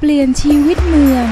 เปลี่ยนชีวิตเมือง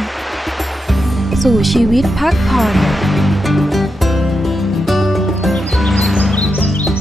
สู่ชีวิตพักผ่อน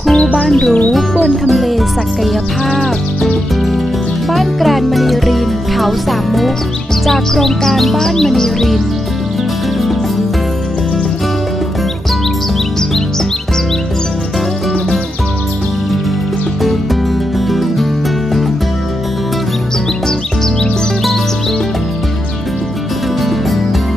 คู่บ้านรู้บนทำเลศักยภาพ บ้านแกรนมณีรินเขาสามมุก จากโครงการบ้านมณีริน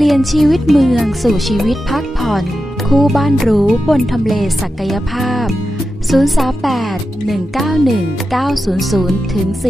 ปลี่ยนชีวิตเมืองสู่ชีวิตพักผ่อน คู่บ้านรู้บนทำเลศักยภาพ 038 191 900 ถึง 4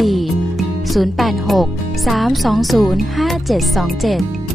086 320 5727